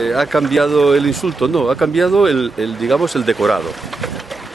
Eh, ¿Ha cambiado el insulto? No, ha cambiado el, digamos, el decorado.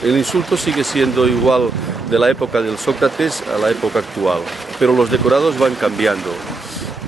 El insulto sigue siendo igual de la época del Sócrates a la época actual, pero los decorados van cambiando.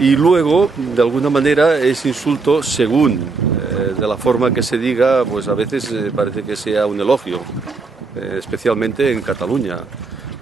Y luego, de alguna manera, es insulto según, eh, de la forma que se diga, pues a veces eh, parece que sea un elogio, especialmente en Cataluña.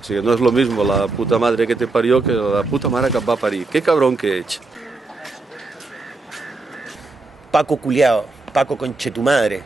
Así que no es lo mismo la puta madre que te parió que la puta madre que va a parir. Qué cabrón que he hecho. Paco culiao, Paco conche tu madre,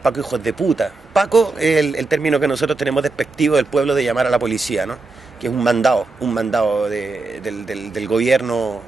Paco hijos de puta. Paco es el, término que nosotros tenemos despectivo del pueblo de llamar a la policía, ¿no? Que es un mandado, un mandado de, del, gobierno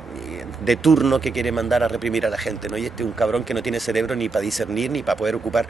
de turno que quiere mandar a reprimir a la gente, ¿no? Y este es un cabrón que no tiene cerebro ni para discernir ni para poder ocupar,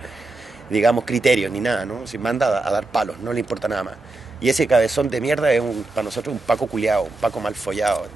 digamos, criterios ni nada, ¿no? Si manda a, a, dar palos, no le importa nada más. Y ese cabezón de mierda es un, para nosotros un Paco culiao, un Paco mal follado.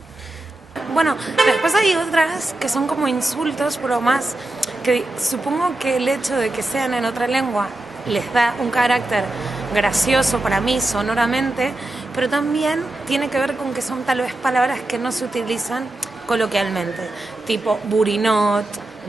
Bueno, después hay otras que son como insultos, pero más que supongo que el hecho de que sean en otra lengua les da un carácter gracioso para mí sonoramente, pero también tiene que ver con que son tal vez palabras que no se utilizan coloquialmente, tipo burinot,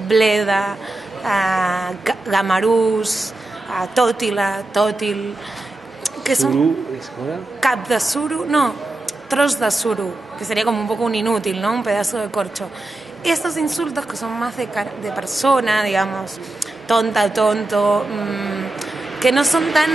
bleda, uh, gamarús, uh, totila, totil, que son... Suru, no, tros de suru, que sería como un poco un inútil, ¿no? Un pedazo de corcho. Estos insultos que son más de, de persona, digamos, tonta, tonto, mmm, que no son tan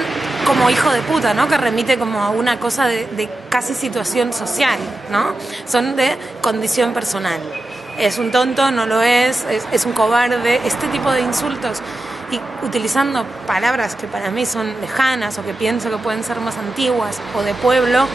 como hijo de puta, ¿no? Que remite como a una cosa de, de casi situación social, ¿no? Son de condición personal. Es un tonto, no lo es, es, es un cobarde, este tipo de insultos y utilizando palabras que para mí son lejanas o que pienso que pueden ser más antiguas o de pueblo,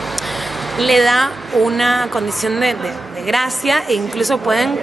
le da una condición de, de, gracia e incluso pueden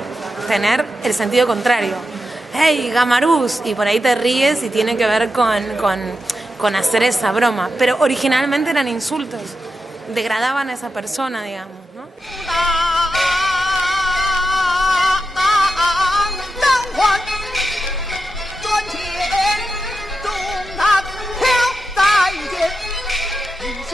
tener el sentido contrario. ¡Hey, gamarús! Y por ahí te ríes y tiene que ver con, con, con hacer esa broma. Pero originalmente eran insultos, degradaban a esa persona, digamos, ¿no?